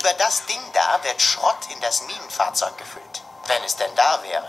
Über das Ding da wird Schrott in das Minenfahrzeug gefüllt. Wenn es denn da wäre.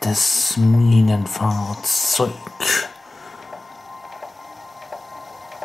Das Minenfahrzeug.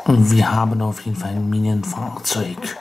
Und wir haben auf jeden Fall ein Minenfahrzeug.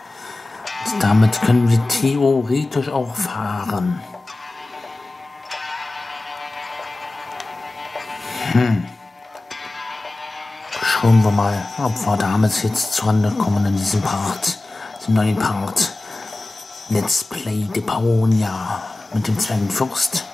Und damit können wir theoretisch auch fahren. Hm. Schauen wir mal, ob wir damit jetzt zurande kommen in diesem Part. Diesem neuen Part. Let's Play Deponia mit dem Zwergenfürst.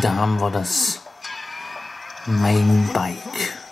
Da haben wir das Mein Bike.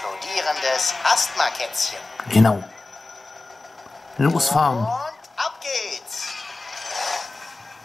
Explodierendes Asthma-Kätzchen. Genau. Losfahren. Und ab geht's.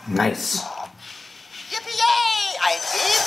Nice. Yippie! Ein Heben.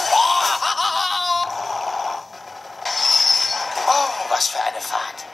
Oh, was für eine Fahrt.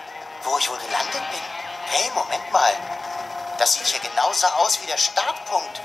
Wo ich wohl gelandet bin. Hey, Moment mal. Das sieht hier genauso aus wie der Startpunkt.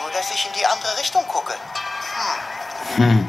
Nur, dass ich in die andere Richtung gucke. Hm.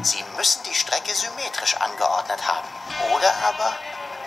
Sie müssen die Strecke symmetrisch angeordnet haben. Oder aber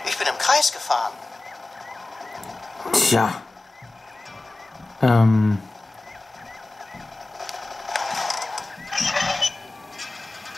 ich bin im Kreis gefahren. Tja. Ähm.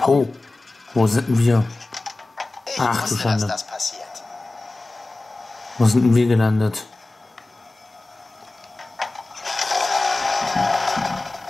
Oh, wo sind wir? Ich Ach, du wusste, dass Schande. das passiert. Wo sind wir gelandet?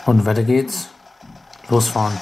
Und weiter geht's. Losfahren.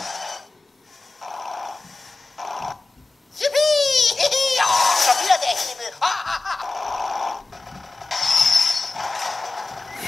Yippie! Ja, schon wieder der Hebel. Ha, ha,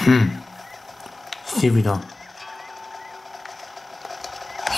ha. Hier wieder.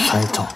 Schalter.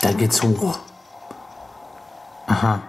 Da geht's hoch. Aha.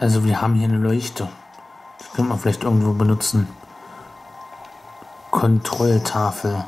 Also wir haben hier eine Leuchte. Das könnte man vielleicht irgendwo benutzen. Kontrolltafel.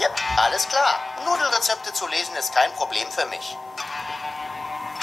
Yep, alles klar. Nudelrezepte zu lesen ist kein Problem für mich.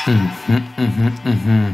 Nicht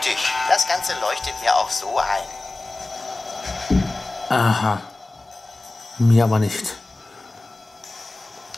nötig. Das Ganze leuchtet mir auch so ein. Aha. Mir aber nicht.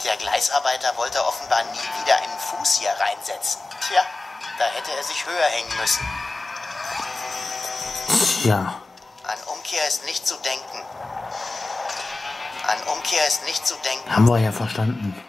Der Gleisarbeiter wollte offenbar nie wieder einen Fuß hier reinsetzen. Tja, da hätte er sich höher hängen müssen. Tja. An Umkehr ist nicht zu denken. An Umkehr ist nicht zu denken. Haben wir ja verstanden.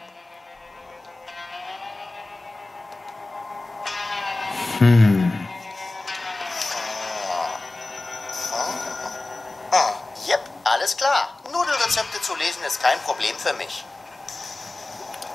Alles klar. Nudelrezepte zu lesen ist kein Problem für mich.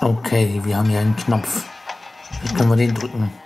Okay, wir haben hier einen Knopf. Jetzt können wir den drücken.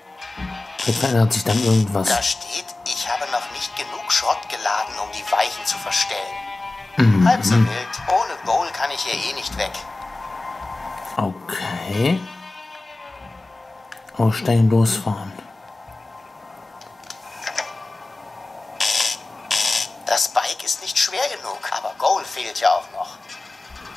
Jetzt verändert sich dann irgendwas. Da steht, ich habe noch nicht genug Schrott geladen, um die Weichen zu verstellen. Halb so wild. Ohne Bowl kann ich hier eh nicht weg. Okay. Aussteigen, losfahren.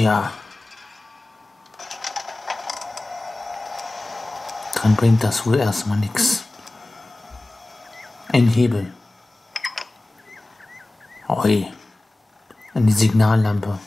Tja. Dann bringt das wohl erstmal nichts. Ein Hebel. Oi. Eine Signallampe.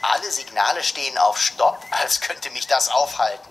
Alle Signale stehen auf Stopp, als könnte mich das aufhalten.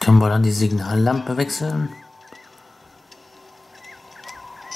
Können wir dann die Signallampe wechseln?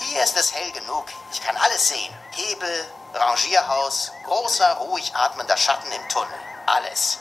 Hier ist es hell genug. Ich kann alles sehen. Hebel, Rangierhaus, großer, ruhig atmender Schatten im Tunnel. Alles.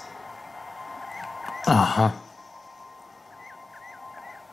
Aha.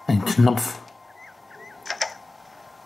Ein Knopf.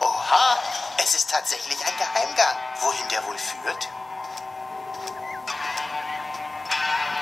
Oha, es ist tatsächlich ein Geheimgang. Wohin der wohl führt?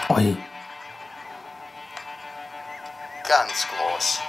Oi. Ganz groß.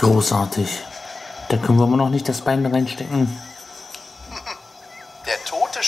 Großartig. Da können wir aber noch nicht das Bein reinstecken.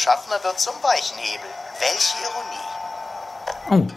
Schaffner wird zum Weichenhebel. Welche Ironie. Oh,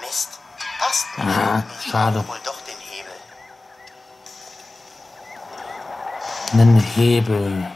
Mist. Passt nicht. Ah, Ich schade. wohl doch den Hebel. einen Hebel.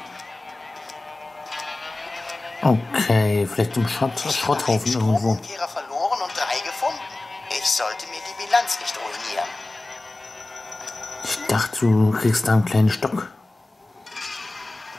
Okay, vielleicht im Schrott, Ich Schrotthaufen irgendwo. Verloren und drei Dave sollte mir die Bilanz nicht ruinieren. Ich dachte, du kriegst da einen kleinen Stock.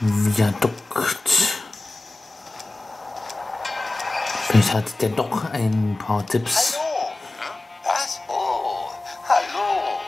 Viadukt. Vielleicht hat der Doc ein paar Tipps. Hallo? Was? Oh, hallo.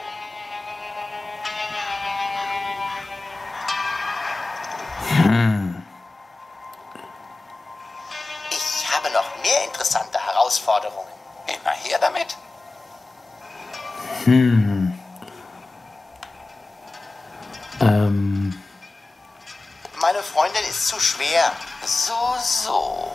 Ich habe noch mehr interessante Herausforderungen. Immer her damit. Ähm, Meine Freundin ist zu schwer. So, so.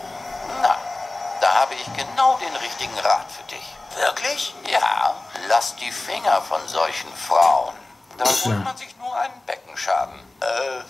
Da habe ich genau den richtigen Rat für dich. Wirklich? Ja, lass die Finger von solchen Frauen. Da holt man sich nur einen Beckenschaden. Äh,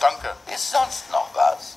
danke. Ist sonst noch was?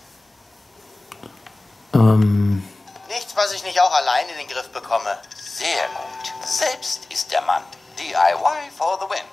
ähm, Nichts, was ich nicht auch allein in den Griff bekomme. Sehr gut. Selbst ist der Mann. DIY for the win.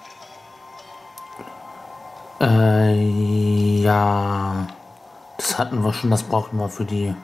äh, ja. Das hatten wir schon, das brauchten wir für die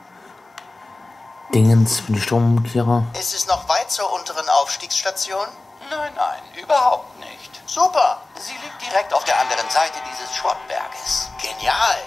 Dingens, für die Sturmkehrer. Ist es noch weit zur unteren Aufstiegsstation? Nein, nein, überhaupt nicht. Super. Sie liegt direkt auf der anderen Seite dieses Schrottberges. Genial.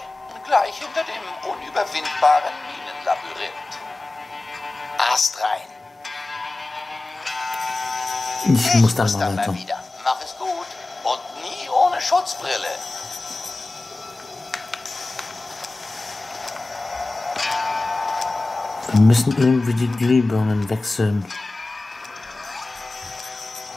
Gleich hinter dem unüberwindbaren Minenlabyrinth. Ast rein. Ich muss dann muss mal dann weiter. mal wieder. Mach es gut und nie ohne Schutzbrille. Wir müssen irgendwie die Glühbirnen wechseln.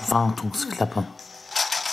Wartungsklappe.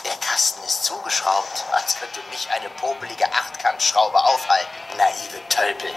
Der Kasten ist zugeschraubt, als könnte mich eine popelige Achtkantschraube aufhalten. Naive Tölpel.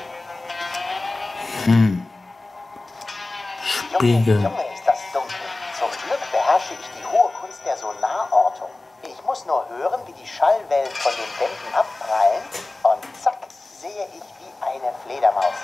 Spiegel. Junge, ist das dunkel. Zum Glück beherrsche ich die hohe Kunst der Sonarortung. Ich muss nur hören, wie die Schallwellen von den Wänden abprallen und zack, sehe ich wie eine Fledermaus.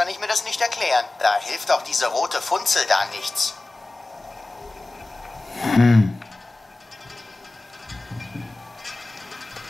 Kann ich mir das nicht erklären. Da hilft auch diese rote Funzel da nichts.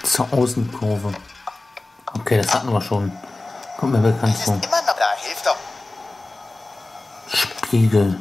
Zur Außenkurve. Okay, das hatten wir schon. Kommt mir bekannt vor. immer noch da, hilft doch. Spiegel.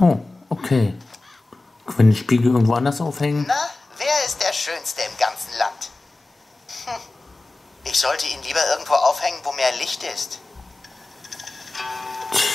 Oh, okay. Können wir den Spiegel irgendwo anders aufhängen? Na, wer ist der Schönste im? Hm. Ich sollte ihn lieber irgendwo aufhängen, wo mehr Licht ist.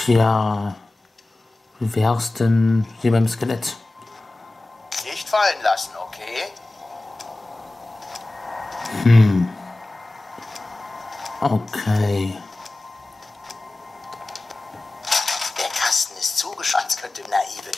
Tja. Wie wär's denn hier beim Skelett? Nicht fallen lassen, okay? Okay. Der Kasten ist zugeschanzt, könnte naive.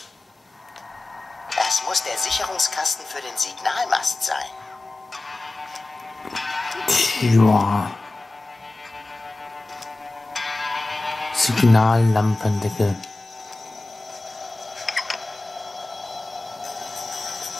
Das muss der Sicherungskasten für den Signalmast sein. Ja. Signallampendeckel.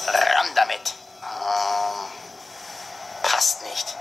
Ran damit. Ähm, passt nicht.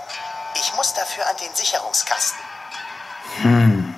Ich muss dafür an den Sicherungskasten. Hm.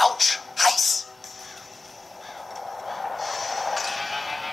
Autsch, heiß.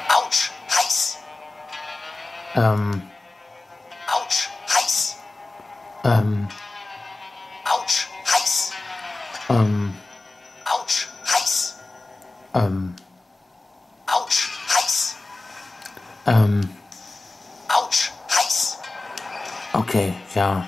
Autsch, heiß. Ähm, Autsch, heiß. Ähm, Autsch, heiß. ähm, Autsch, heiß. ähm, Autsch, heiß. ähm, Autsch, heiß. okay, ja.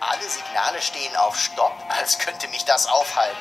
Alle Signale stehen auf Stopp, als könnte mich das aufhalten.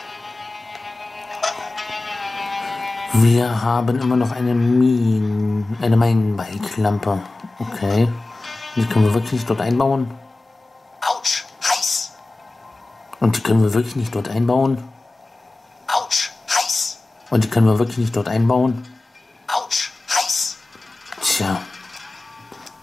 Wir haben immer noch eine Min, eine Mainbike-Lampe. Okay. Die können wir wirklich dort einbauen. Und die können wir wirklich nicht dort einbauen. Autsch, heiß. Und die können wir wirklich nicht dort einbauen. Autsch, heiß. Tja.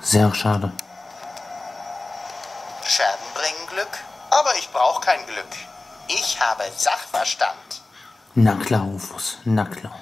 Sehr schade. Scherben bringen Glück, aber ich brauche kein Glück. Ich habe Sachverstand. Na klar, Rufus. Na klar.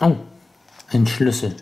Oh, ein Schlüssel.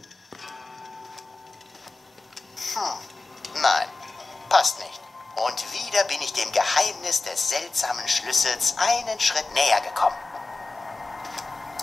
Rätsels einen Schritt näher gekommen.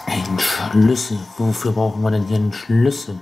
Ein Schlüssel. Wofür brauchen wir denn hier einen Schlüssel?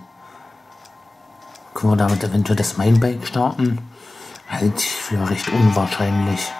Können wir damit eventuell das Mainbike starten? Halte ich für recht unwahrscheinlich.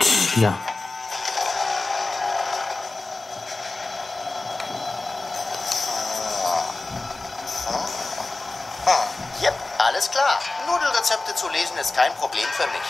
Tja. Yep, alles klar. Nudelrezepte zu lesen ist kein Problem für mich.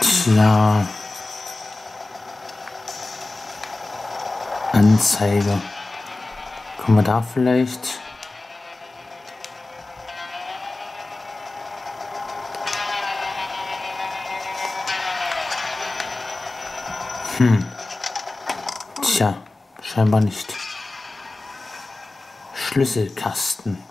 Tja. Anzeige. Können wir da vielleicht... Hm. Tja, scheinbar nicht. Schlüsselkasten.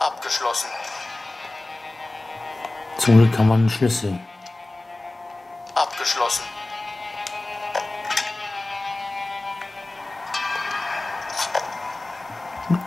Abgeschlossen. Zum Glück kann man einen Schlüssel. Abgeschlossen.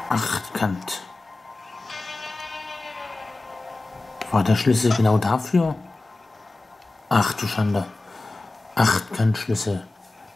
Achtkant. War der Schlüssel genau dafür? Ach du Schande. Achtkantschlüssel.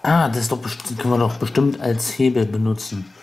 Ah, das ist doch best- können wir doch bestimmt als Hebel benutzen.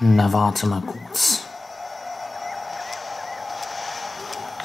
Na, warte mal kurz.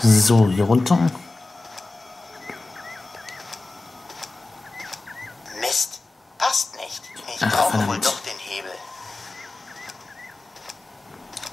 So, hier runter. Mist. Passt nicht. Ich Ach, brauche wohl doch den Hebel.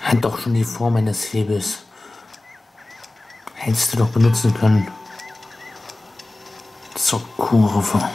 Hat doch schon die Form eines Hebels. Hättest du doch benutzen können. Zur Kurve.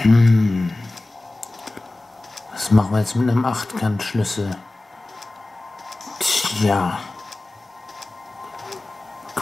Hm. Was machen wir jetzt mit einem Achtkantschlüssel? Tja.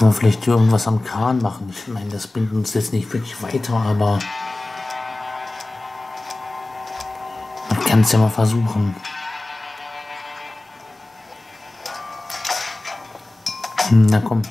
Können vielleicht irgendwas am Kran machen? Ich meine, das bringt uns jetzt nicht wirklich weiter, aber man kann es ja mal versuchen. Hm, Na komm.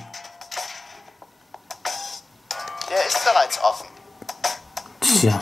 Der ist bereits offen. Tja.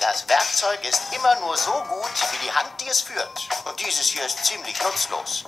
Das Werkzeug ist immer nur so gut, wie die Hand, die es führt. Und dieses hier ist ziemlich nutzlos.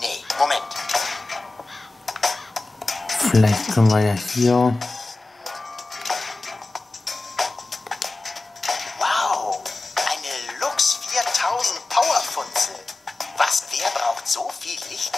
Nee, Moment. Vielleicht können wir ja hier. Wow, eine Lux 4000 Powerfunzel. Was, wer braucht so viel Licht?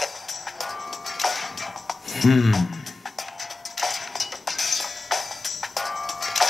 Hm.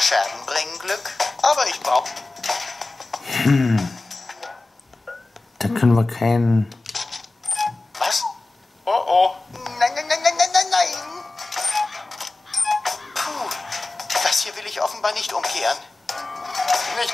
Scherben bringen Glück, aber ich brauche... Da können wir keinen.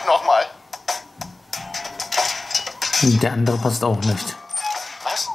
Nochmal. Der andere passt auch nicht. Was?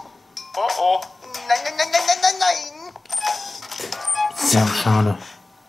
Oh oh. Nein, nein, nein, nein, nein, nein, nein. Sehr schade.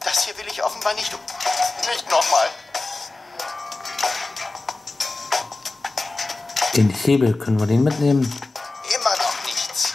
Das hier will ich offenbar nicht. Nicht nochmal. Den Hebel können wir den mitnehmen. Immer noch nichts.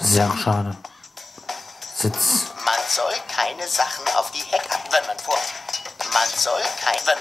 Sehr schade. Sitz. Man soll keine Sachen auf die Heck ab, wenn man vor... Man soll kein... Wenn,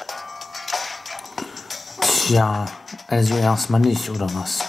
Tja, also erstmal nicht, oder was?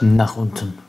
Nach unten.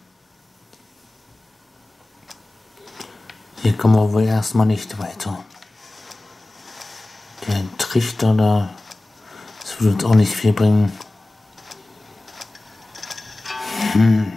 Hier kommen wir wohl erstmal nicht weiter. Der Trichter da, das würde uns auch nicht viel bringen. Hm.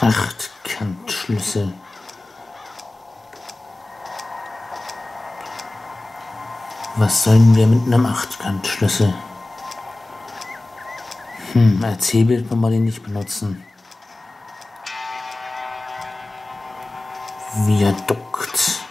Achtkantschlüssel. Was sollen wir mit einem Achtkantschlüssel? Hm, als Hebel können wir den nicht benutzen. Viadukt.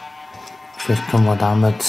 Vielleicht können wir damit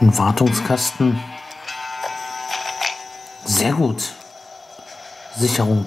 einen Wartungskasten. Sehr gut. Sicherung.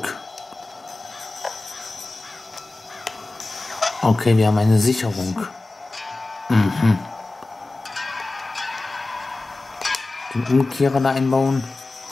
Okay, wir haben eine Sicherung. Den Umkehrer da einbauen.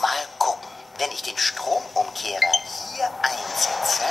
mal gucken. Wenn ich den Stromumkehrer hier einsetze,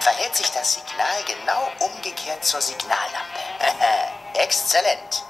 verhält sich das Signal genau umgekehrt zur Signallampe. Exzellent.